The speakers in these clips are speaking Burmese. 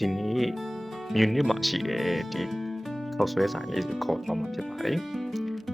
ဒီနေ့မြူနစ်မှာရှိတဲ့ဒီခောက်ဆွဲဆိုင်လေးကိုခေါ်တော့မှာဖြစ်ပါတယ်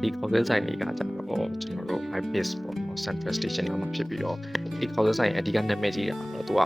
ဒီခောက်ဆွဲဆိုင်လေးကကြတော့ကျွန်တော်တို့ iPace ပေါ့နော် Central Station မှာဖြစ်ပြီးတော့ဒီခောက်ဆွဲဆိုင်ရဲ့အဓိကနာမည်ကြီးတာတော့သူက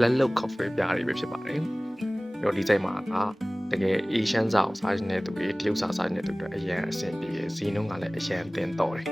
လက်လုတ်ခောက်ဆွဲပြားတွေပဲဖြစ်ပါတယ်ပြီးတော့ဒီဆိုင်မှာကတကယ် Asian စာကိုစားနေတဲ့သူတွေတရုတ်စာစားနေတဲ့သူတွေအရင်အဆင်ပြေရဈေးနှုန်းကလည်းအရင်တင်တော့တယ်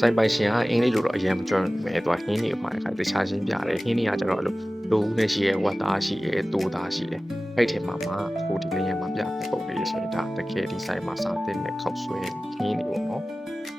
ဆိုင်ပိုင်ရှင်ကအင်္ဂလိပ်လိုတော့အရင်မကျွမ်းမဲ့သူကဟင်းနေမှာခါတခြားရှင်းပြတယ်ဟင်းနေကကျတော့အဲ့လိုလိုဦးနဲ့ရှိရဲဝတ်သားရှိရဲတိုးသားရှိရဲအဲ့ထဲမှာမှဟိုဒီနေရာမှာပြတဲ့ပုံလေးဆိုရင်ဒါတကယ်ဒီဆိုင်မှာစားတဲ့နဲ့ခောက်ဆွဲခင်းနေပေါ့နော်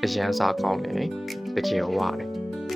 အရန်စားကောင်းတယ်တကယ်ဝရတယ်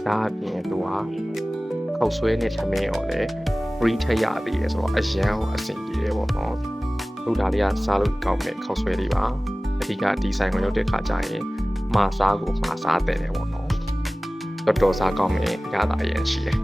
ဒါအပြင်သူကခောက်ဆွဲနဲ့ထမင်းရောလေ free ထက်ရသေးတယ်ဆိုတော့အရန်ကိုအဆင်ပြေတယ်ပေါ့နော်လူဒါလေးကစားလို့ကောင်းတဲ့ခောက်ဆွဲလေးပါအဓိကဒီဆိုင်ကိုရောက်တဲ့ခါကျရင် မာစားကိုမာစားတဲ့တယ်ပေါ့နော်တော်တော်စားကောင်းမယ်အရသာအရင်ရှိတယ်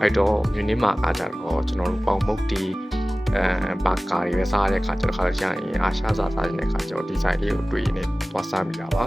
အဲ့တော့မြူနစ်မှာအားကြတော့ကျွန်တော်တို့ပေါင်မုတ်တီအဲဘာကာတွေပဲစားရတဲ့ခါကျတော့ခါကျရင်အာရှာစားစားနေတဲ့ခါကျတော့ဒီဆိုင်လေးကိုတွေ့နေသွားစားမိတာပါ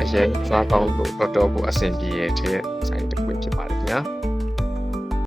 အရင်စားကောင်းလို့တော်တော်ကိုအဆင်ပြေရဲ့တဲ့ဆိုင်တစ်ခုဖြစ်ပါတယ်ခင်ဗျာ